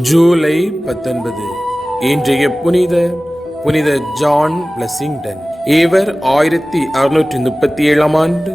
ஜூலை பத்தொன்பது. இன்றைய புனித புனித ஜான் பிளஸிங்டன் இவர் ஆயிரத்தி அறுநூற்றி முப்பத்தி ஏழாம் ஆண்டு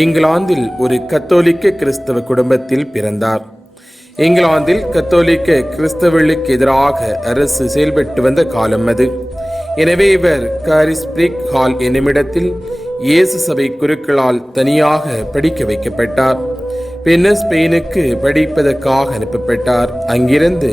இங்கிலாந்தில் ஒரு கத்தோலிக்க கிறிஸ்தவ குடும்பத்தில் பிறந்தார். இங்கிலாந்தில் கத்தோலிக்க கிறிஸ்தவர்களுக்கு எதிராக அரசு செயல்பட்டு வந்த காலம் அது. எனவே இவர் காரிஸ்பிரிக் ஹால் என்னுமிடத்தில் இயேசு சபை குருக்களால் தனியாக படிக்க வைக்கப்பட்டார். பின்னர் ஸ்பெயினுக்கு படிப்பதற்காக அனுப்பப்பட்டார். அங்கிருந்து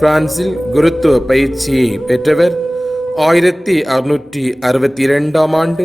பிரான்சில் குருத்துவ பயிற்சியை பெற்றவர். ஆயிரத்தி அறுநூற்றி அறுபத்தி இரண்டாம் ஆண்டு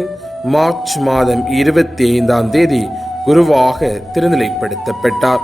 மார்ச் மாதம் இருபத்தி ஐந்தாம் தேதி குருவாக திருநிலைப்படுத்தப்பட்டார்.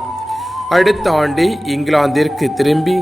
அடுத்த ஆண்டே இங்கிலாந்திற்கு திரும்பி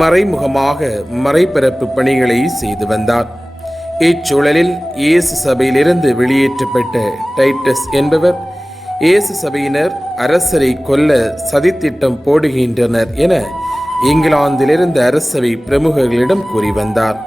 மறைமுகமாக மறைபரப்பு பணிகளை செய்து வந்தார். இச்சூழலில் இயேசு சபையிலிருந்து வெளியேற்றப்பட்ட டைட்டஸ் என்பவர் இயேசு சபையினர் அரசரை கொல்ல சதித்திட்டம் போடுகின்றனர் என இங்கிலாந்திலிருந்து அரசவை பிரமுகர்களிடம் கூறி வந்தார்.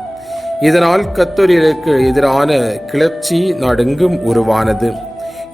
இதனால் கத்தோலியருக்கு எதிரான கிளர்ச்சி நாடெங்கும் உருவானது.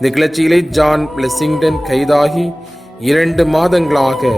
இந்த கிளர்ச்சியிலே ஜான் பிளஸிங்டன் கைதாகி இரண்டு மாதங்களாக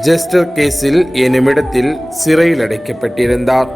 ஜெஸ்டர் கேஸில் என்னுமிடத்தில் சிறையில் அடைக்கப்பட்டிருந்தார்.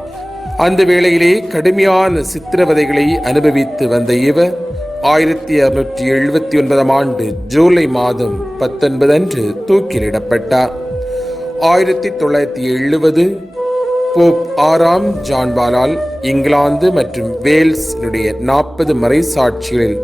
அந்த வேளையிலே கடுமையான சித்திரவதைகளை அனுபவித்து வந்த இவர் ஆயிரத்தி அறுநூற்றி எழுபத்தி ஒன்பதாம் ஆண்டு ஜூலை மாதம் பத்தொன்பது அன்று தூக்கிலிடப்பட்டார். ஆயிரத்தி தொள்ளாயிரத்தி எழுபது போப் ஆறாம் ஜான்பாலால் இங்கிலாந்து மற்றும் வேல்ஸினுடைய நாற்பது மறைசாட்சிகளில்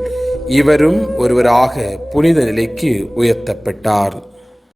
இவரும் ஒருவராக புனித நிலைக்கு உயர்த்தப்பட்டார்.